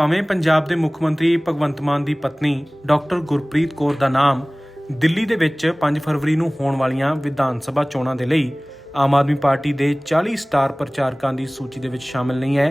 ਭਾਵੇਂ ਪੰਜਾਬ ਦੇ ਮੁੱਖ ਮੰਤਰੀ ਭਗਵੰਤ ਮਾਨ ਦੀ ਪਤਨੀ ਡਾਕਟਰ ਗੁਰਪ੍ਰੀਤ ਕੌਰ ਦਾ ਨਾਮ ਦਿੱਲੀ ਦੇ ਵਿੱਚ 5 ਫਰਵਰੀ ਨੂੰ ਹੋਣ ਵਾਲੀਆਂ ਵਿਧਾਨ ਸਭਾ ਚੋਣਾਂ ਦੇ ਲਈ ਆਮ ਆਦਮੀ ਪਾਰਟੀ ਦੇ 40 ਸਟਾਰ ਪ੍ਰਚਾਰਕਾਂ ਦੀ ਸੂਚੀ ਦੇ ਵਿੱਚ ਸ਼ਾਮਲ ਨਹੀਂ ਹੈ,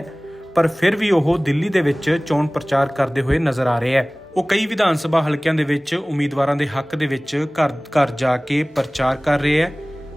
ਪਰ ਫਿਰ ਵੀ ਉਹ ਦਿੱਲੀ ਦੇ ਵਿੱਚ ਚੋਣ ਪ੍ਰਚਾਰ ਕਰਦੇ ਹੋਏ ਨਜ਼ਰ ਆ ਰਹੇ ਹੈ। ਉਹ ਕਈ ਵਿਧਾਨ ਸਭਾ ਹਲਕਿਆਂ ਦੇ ਵਿੱਚ ਉਮੀਦਵਾਰਾਂ ਦੇ ਹੱਕ ਦੇ ਵਿੱਚ ਘਰ ਘਰ ਜਾ ਕੇ ਪ੍ਰਚਾਰ ਕਰ ਰਹੇ ਹੈ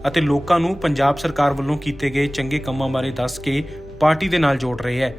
ਅਤੇ ਲੋਕਾਂ ਨੂੰ ਪੰਜਾਬ ਸਰਕਾਰ ਵੱਲੋਂ ਕੀਤੇ ਗਏ ਚੰਗੇ ਕੰਮਾਂ ਬਾਰੇ ਦੱਸ ਕੇ ਪਾਰਟੀ ਦੇ ਨਾਲ ਜੋੜ ਰਹੇ ਹੈ।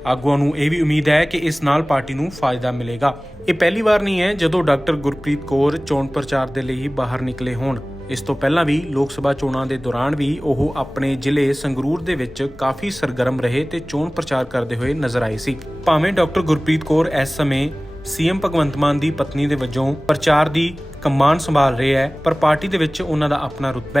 ਆਗੂਆਂ ਨੂੰ ਇਹ ਵੀ ਉਮੀਦ ਹੈ ਕਿ ਇਸ ਨਾਲ ਪਾਰਟੀ ਨੂੰ ਫਾਇਦਾ ਮਿਲੇਗਾ। ਇਹ ਪਹਿਲੀ ਵਾਰ ਨਹੀਂ ਹੈ ਜਦੋਂ ਡਾਕਟਰ ਗੁਰਪ੍ਰੀਤ ਕੌਰ ਚੋਣ ਪ੍ਰਚਾਰ ਦੇ ਲਈ ਬਾਹਰ ਨਿਕਲੇ ਹੋਣ। ਇਸ ਤੋਂ ਪਹਿਲਾਂ ਵੀ ਲੋਕ ਸਭਾ ਚੋਣਾਂ ਦੇ ਦੌਰਾਨ ਵੀ ਉਹ ਆਪਣੇ ਜ਼ਿਲ੍ਹੇ ਸੰਗਰੂਰ ਦੇ ਵਿੱਚ ਕਾਫੀ ਸਰਗਰਮ ਰਹੇ ਤੇ ਚੋਣ ਪ੍ਰਚਾਰ ਕਰਦੇ ਹੋਏ ਨਜ਼ਰ ਆਏ ਸੀ। ਭਾਵੇਂ ਡਾਕਟਰ ਗੁਰਪ੍ਰੀਤ ਕੌਰ ਇਸ ਸਮੇਂ ਸੀਐਮ ਭਗਵੰਤ ਮਾਨ ਦੀ ਪਤਨੀ ਦੇ ਵਜੋਂ ਪ੍ਰਚਾਰ ਦੀ ਕਮਾਨ ਸੰਭਾਲ ਰਹੇ ਹੈ, ਪਰ ਪਾਰਟੀ ਦੇ ਵਿੱਚ ਉਹਨਾਂ ਦਾ ਆਪਣਾ ਰੁਤਬਾ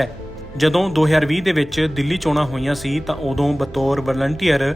ਹੈ। ਜਦੋਂ 2020 ਦੇ ਵਿੱਚ ਦਿੱਲੀ ਚੋਣਾਂ ਹੋਈਆਂ ਸੀ ਤਾਂ ਉਦੋਂ ਬਤੌਰ ਵਲੰਟੀਅਰ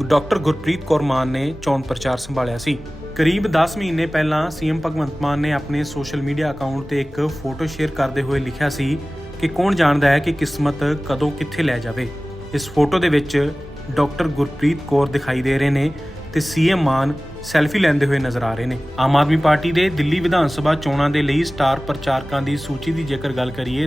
ਡਾਕਟਰ ਗੁਰਪ੍ਰੀਤ ਕੌਰ ਮਾਨ ਨੇ ਚੋਣ ਪ੍ਰਚਾਰ ਸੰਭਾਲਿਆ ਸੀ। ਕਰੀਬ 10 ਮਹੀਨੇ ਪਹਿਲਾਂ ਸੀਐਮ ਭਗਵੰਤ ਮਾਨ ਨੇ ਆਪਣੇ ਸੋਸ਼ਲ ਮੀਡੀਆ ਅਕਾਊਂਟ ਤੇ ਇੱਕ ਫੋਟੋ ਸ਼ੇਅਰ ਕਰਦੇ ਹੋਏ ਲਿਖਿਆ ਸੀ ਕਿ ਕੌਣ ਜਾਣਦਾ ਹੈ ਕਿ ਕਿਸਮਤ ਕਦੋਂ ਕਿੱਥੇ ਲੈ ਜਾਵੇ। ਇਸ ਫੋਟੋ ਦੇ ਵਿੱਚ ਡਾਕਟਰ ਗੁਰਪ੍ਰੀਤ ਕੌਰ ਦਿਖਾਈ ਦੇ ਰਹੇ ਨੇ ਤੇ ਸੀਐਮ ਮਾਨ ਸੈਲਫੀ ਲੈਂਦੇ ਹੋਏ ਨਜ਼ਰ ਆ ਰਹੇ ਨੇ। ਆਮ ਆਦਮੀ ਪਾਰਟੀ ਦੇ ਦਿੱਲੀ ਵਿਧਾਨ ਸਭਾ ਚੋਣਾਂ ਦੇ ਲਈ ਸਟਾਰ ਪ੍ਰਚਾਰਕਾਂ ਦੀ ਸੂਚੀ ਦੀ ਜੇਕਰ ਗੱਲ ਕਰੀਏ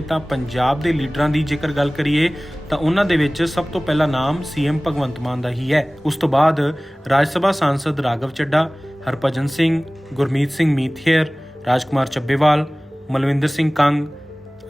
ਤਾਂ ਪੰਜਾਬ ਦੇ ਲੀਡਰਾਂ ਦੀ ਜੇਕਰ ਗੱਲ ਕਰੀਏ ਤਾਂ ਉਹਨਾਂ ਦੇ ਵਿੱਚ ਸਭ ਤੋਂ ਪਹਿਲਾ ਨਾਮ ਸੀਐਮ ਭਗਵੰਤ ਮਾਨ ਦਾ ਹੀ ਹੈ। ਉਸ ਤੋਂ ਬਾਅਦ ਰਾਜ ਸਭਾ ਸਾਂਸਦ ਰਾਘਵ ਚੱਡਾ, ਹਰਭਜਨ ਸਿੰਘ, ਗੁਰਮੀਤ ਸਿੰਘ ਮੀਥੇਰ, ਰਾਜਕੁਮਾਰ ਚੱਬੇਵਾਲ, ਮਲਵਿੰਦਰ ਸਿੰਘ ਕੰਗ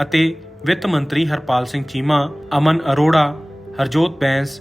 ਅਤੇ ਵਿੱਤ ਮੰਤਰੀ ਹਰਪਾਲ ਸਿੰਘ ਚੀਮਾ, ਅਮਨ ਅਰੋੜਾ, ਹਰਜੋਤ ਬੈਂਸ,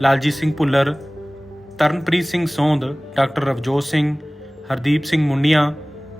ਲਾਲਜੀਤ ਸਿੰਘ ਭੁੱਲਰ ਤਰਨਪ੍ਰੀਤ ਸਿੰਘ ਸੋਂਦ, ਡਾਕਟਰ ਰਵਜੋਤ ਸਿੰਘ, ਹਰਦੀਪ ਸਿੰਘ ਮੁੰਨੀਆਂ,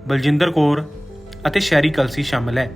ਬਲਜਿੰਦਰ ਕੌਰ ਅਤੇ ਸ਼ਹਿਰੀ ਕਲਸੀ ਸ਼ਾਮਲ ਹੈ।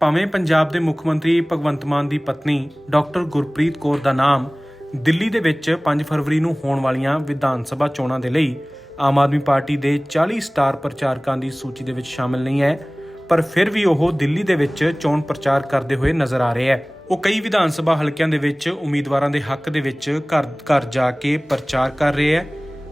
ਭਾਵੇਂ ਪੰਜਾਬ ਦੇ ਮੁੱਖ ਮੰਤਰੀ ਭਗਵੰਤ ਮਾਨ ਦੀ ਪਤਨੀ ਡਾਕਟਰ ਗੁਰਪ੍ਰੀਤ ਕੌਰ ਦਾ ਨਾਮ ਦਿੱਲੀ ਦੇ ਵਿੱਚ 5 ਫਰਵਰੀ ਨੂੰ ਹੋਣ ਵਾਲੀਆਂ ਵਿਧਾਨ ਸਭਾ ਚੋਣਾਂ ਦੇ ਲਈ ਆਮ ਆਦਮੀ ਪਾਰਟੀ ਦੇ 40 ਸਟਾਰ ਪ੍ਰਚਾਰਕਾਂ ਦੀ ਸੂਚੀ ਦੇ ਵਿੱਚ ਸ਼ਾਮਲ ਨਹੀਂ ਹੈ। ਪਰ ਫਿਰ ਵੀ ਉਹ ਦਿੱਲੀ ਦੇ ਵਿੱਚ ਚੋਣ ਪ੍ਰਚਾਰ ਕਰਦੇ ਹੋਏ ਨਜ਼ਰ ਆ ਰਹੇ ਹੈ। ਉਹ ਕਈ ਵਿਧਾਨ ਸਭਾ ਹਲਕਿਆਂ ਦੇ ਵਿੱਚ ਉਮੀਦਵਾਰਾਂ ਦੇ ਹੱਕ ਦੇ ਵਿੱਚ ਘਰ ਘਰ ਜਾ ਕੇ ਪ੍ਰਚਾਰ ਕਰ ਰਹੇ ਹੈ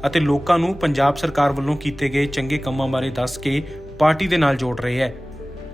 ਅਤੇ ਲੋਕਾਂ ਨੂੰ ਪੰਜਾਬ ਸਰਕਾਰ ਵੱਲੋਂ ਕੀਤੇ ਗਏ ਚੰਗੇ ਕੰਮਾਂ ਬਾਰੇ ਦੱਸ ਕੇ ਪਾਰਟੀ ਦੇ ਨਾਲ ਜੋੜ ਰਹੇ ਹੈ।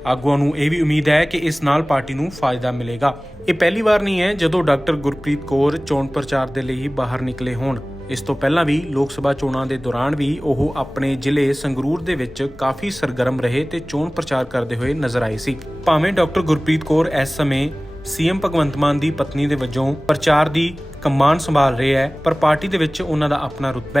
ਆਗੂਆਂ ਨੂੰ ਇਹ ਵੀ ਉਮੀਦ ਹੈ ਕਿ ਇਸ ਨਾਲ ਪਾਰਟੀ ਨੂੰ ਫਾਇਦਾ ਮਿਲੇਗਾ। ਇਹ ਪਹਿਲੀ ਵਾਰ ਨਹੀਂ ਹੈ ਜਦੋਂ ਡਾਕਟਰ ਗੁਰਪ੍ਰੀਤ ਕੌਰ ਚੋਣ ਪ੍ਰਚਾਰ ਦੇ ਲਈ ਬਾਹਰ ਨਿਕਲੇ ਹੋਣ। ਇਸ ਤੋਂ ਪਹਿਲਾਂ ਵੀ ਲੋਕ ਸਭਾ ਚੋਣਾਂ ਦੇ ਦੌਰਾਨ ਵੀ ਉਹ ਆਪਣੇ ਜ਼ਿਲ੍ਹੇ ਸੰਗਰੂਰ ਦੇ ਵਿੱਚ ਕਾਫੀ ਸਰਗਰਮ ਰਹੇ ਤੇ ਚੋਣ ਪ੍ਰਚਾਰ ਕਰਦੇ ਹੋਏ ਨਜ਼ਰ ਆਏ ਸੀ। ਭਾਵੇਂ ਡਾਕਟਰ ਗੁਰਪ੍ਰੀਤ ਕੌਰ ਇਸ ਸਮੇਂ ਸੀਐਮ ਭਗਵੰਤ ਮਾਨ ਦੀ ਪਤਨੀ ਦੇ ਵਜੋਂ ਪ੍ਰਚਾਰ ਦੀ ਕਮਾਨ ਸੰਭਾਲ ਰਹੇ ਹੈ, ਪਰ ਪਾਰਟੀ ਦੇ ਵਿੱਚ ਉਹਨਾਂ ਦਾ ਆਪਣਾ ਰੁਤਬਾ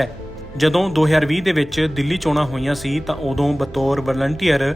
ਹੈ। ਜਦੋਂ 2020 ਦੇ ਵਿੱਚ ਦਿੱਲੀ ਚੋਣਾਂ ਹੋਈਆਂ ਸੀ ਤਾਂ ਉਦੋਂ ਬਤੌਰ ਵਲੰਟੀਅਰ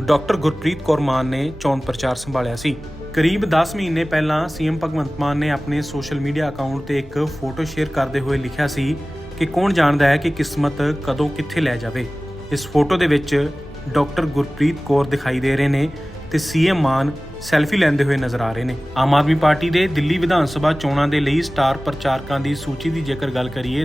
ਡਾਕਟਰ ਗੁਰਪ੍ਰੀਤ ਕੌਰ ਮਾਨ ਨੇ ਚੋਣ ਪ੍ਰਚਾਰ ਸੰਭਾਲਿਆ ਸੀ। ਕਰੀਬ 10 ਮਹੀਨੇ ਪਹਿਲਾਂ ਸੀਐਮ ਭਗਵੰਤ ਮਾਨ ਨੇ ਆਪਣੇ ਸੋਸ਼ਲ ਮੀਡੀਆ ਅਕਾਊਂਟ ਤੇ ਇੱਕ ਫੋਟੋ ਸ਼ੇਅਰ ਕਰਦੇ ਹੋਏ ਲਿਖਿਆ ਸੀ ਕਿ ਕੌਣ ਜਾਣਦਾ ਹੈ ਕਿ ਕਿਸਮਤ ਕਦੋਂ ਕਿੱਥੇ ਲੈ ਜਾਵੇ। ਇਸ ਫੋਟੋ ਦੇ ਵਿੱਚ ਡਾਕਟਰ ਗੁਰਪ੍ਰੀਤ ਕੌਰ ਦਿਖਾਈ ਦੇ ਰਹੇ ਨੇ ਤੇ ਸੀਐਮ ਮਾਨ ਸੈਲਫੀ ਲੈਂਦੇ ਹੋਏ ਨਜ਼ਰ ਆ ਰਹੇ ਨੇ। ਆਮ ਆਦਮੀ ਪਾਰਟੀ ਦੇ ਦਿੱਲੀ ਵਿਧਾਨ ਸਭਾ ਚੋਣਾਂ ਦੇ ਲਈ ਸਟਾਰ ਪ੍ਰਚਾਰਕਾਂ ਦੀ ਸੂਚੀ ਦੀ ਜੇਕਰ ਗੱਲ ਕਰੀਏ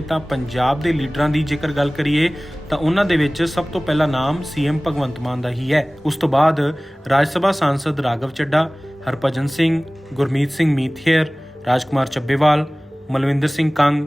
ਤਾਂ ਪੰਜਾਬ ਦੇ ਲੀਡਰਾਂ ਦੀ ਜੇਕਰ ਗੱਲ ਕਰੀਏ ਤਾਂ ਉਹਨਾਂ ਦੇ ਵਿੱਚ ਸਭ ਤੋਂ ਪਹਿਲਾ ਨਾਮ ਸੀਐਮ ਭਗਵੰਤ ਮਾਨ ਦਾ ਹੀ ਹੈ। ਉਸ ਤੋਂ ਬਾਅਦ ਰਾਜ ਸਭਾ ਸਾਂਸਦ ਰਾਘਵ ਚੱਡਾ ਹਰਭਜਨ ਸਿੰਘ, ਗੁਰਮੀਤ ਸਿੰਘ ਮੀਥੇਰ, ਰਾਜਕੁਮਾਰ ਚੱਬੇਵਾਲ, ਮਲਵਿੰਦਰ ਸਿੰਘ ਕੰਗ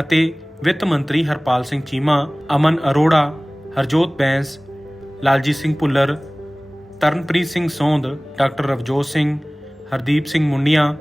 ਅਤੇ ਵਿੱਤ ਮੰਤਰੀ ਹਰਪਾਲ ਸਿੰਘ ਚੀਮਾ, ਅਮਨ ਅਰੋੜਾ, ਹਰਜੋਤ ਬੈਂਸ, ਲਾਲਜੀਤ ਸਿੰਘ ਭੁੱਲਰ, ਤਰਨਪ੍ਰੀਤ ਸਿੰਘ ਸੋਂਦ, ਡਾਕਟਰ ਰਵਜੋਤ ਸਿੰਘ, ਹਰਦੀਪ ਸਿੰਘ ਮੁੰਨੀਆਂ,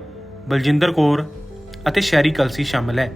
ਬਲਜਿੰਦਰ ਕੌਰ ਅਤੇ ਸ਼ੈਰੀ ਕਲਸੀ ਸ਼ਾਮਲ ਹੈ।